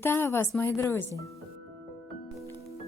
Вітаю вас, мої друзі!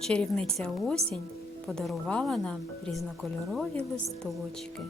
Чарівниця осінь подарувала нам різнокольорові листочки.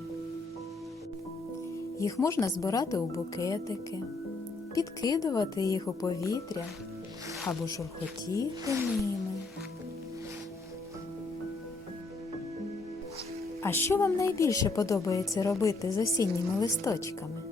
Їх можна збирати у букетики, підкидувати їх у повітря або шурхотіти ними. А що вам найбільше подобається робити з осінніми листочками?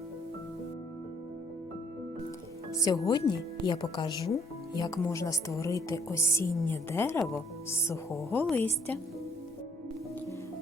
Сьогодні я покажу, як можна створити осіннє дерево з сухого листя.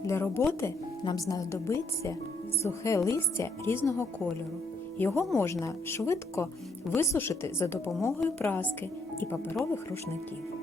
Для роботи нам знадобиться сухе листя різного кольору. Його можна швидко висушити за допомогою праски і паперових рушників.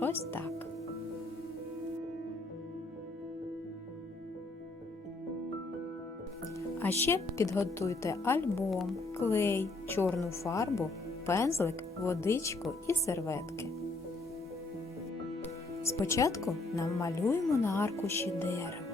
Ось так. А ще підготуйте альбом, клей, чорну фарбу, пензлик, водичку і серветки. Спочатку намалюємо на аркуші дерево.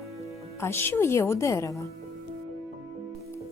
А що є у дерева?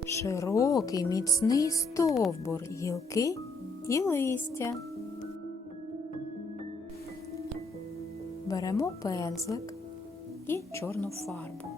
Широкий міцний стовбур, гілки і листя. Беремо пензлик і чорну фарбу.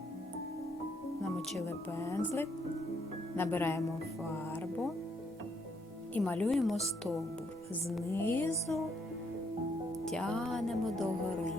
Намочили пензлик, набираємо фарбу і малюємо стовбур. Знизу тянемо догори.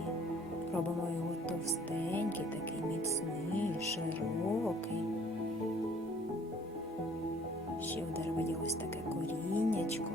Робимо його товстенький, такий міцний, широкий. Ще у дерева ось таке коріннячко.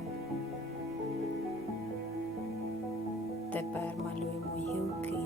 Тепер малюємо гілки,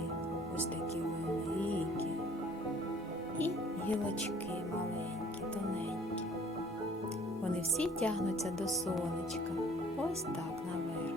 ось такі великі. І гілочки маленькі, всі тягнуться до сонечка. Ось так наверх.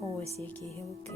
Ось які гілки.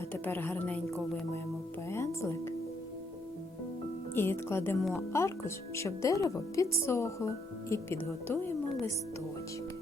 А тепер гарненько вимиємо пензлик і відкладемо аркуш, щоб дерево підсохло, і підготуємо листочки.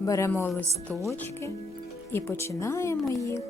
Беремо листочки і починаємо їх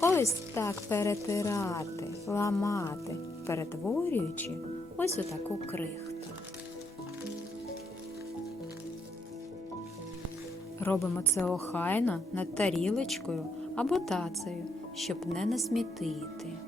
ось так перетирати, ламати, перетворюючи ось у таку крихту. Робимо це охайно над тарілочкою або тацею, щоб не насмітити.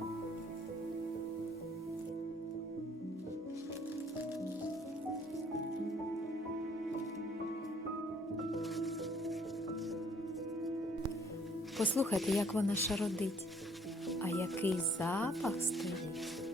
Послухайте, як вона шародить, а який запах стоїть.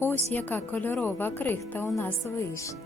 Ось яка кольорова крихта у нас вийшла.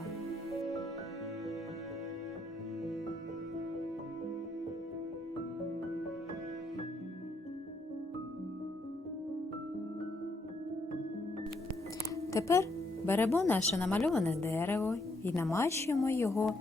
Тепер беремо наше намальоване дерево і намащуємо його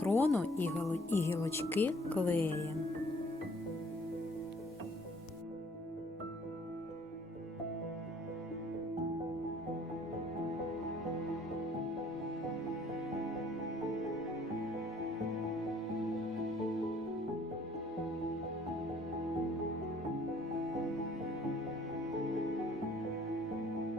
крону і гілочки клеєм.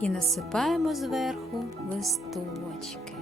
І насипаємо зверху листочки.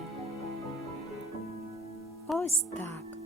Ось так.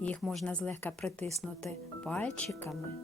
Їх можна злегка притиснути пальчиками.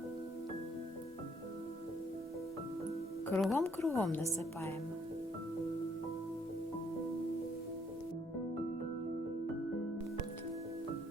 Кругом-кругом насипаємо.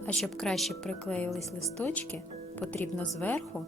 А щоб краще приклеїлись листочки, потрібно зверху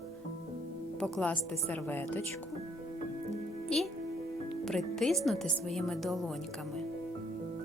покласти серветочку і притиснути своїми долоньками.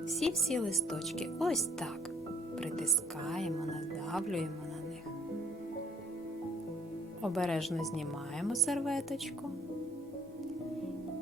Всі-всі листочки ось так притискаємо, надавлюємо на них. Обережно знімаємо серветочку.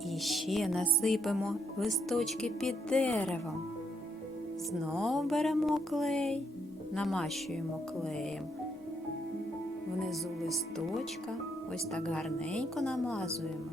І ще насипемо листочки під деревом. Знову беремо клей, намащуємо клеєм внизу листочка ось так гарненько намазуємо.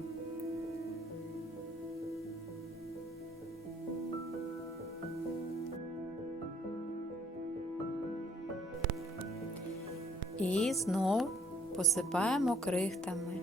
І знов посипаємо крихтами.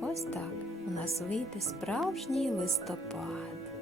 Ось так у нас вийде справжній листопад.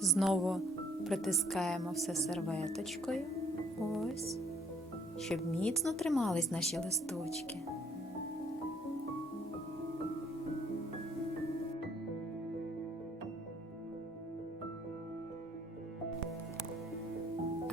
Знову притискаємо все серветочкою. Ось, щоб міцно тримались наші листочки.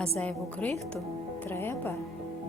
А зайву крихту треба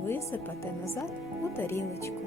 висипати назад у тарілочку.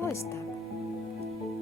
Ось так.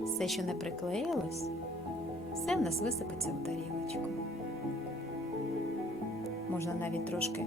Все, що не приклеїлось, все в нас висипеться у тарілочку. Можна навіть трошки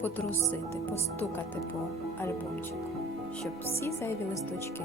потрусити, постукати по альбомчику, щоб всі зайві листочки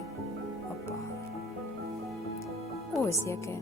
опали. Ось яке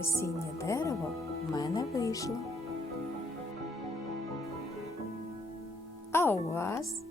осіннє дерево в мене вийшло. У вас?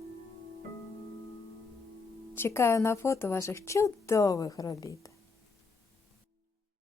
Чекаю на фото ваших чудових робіт.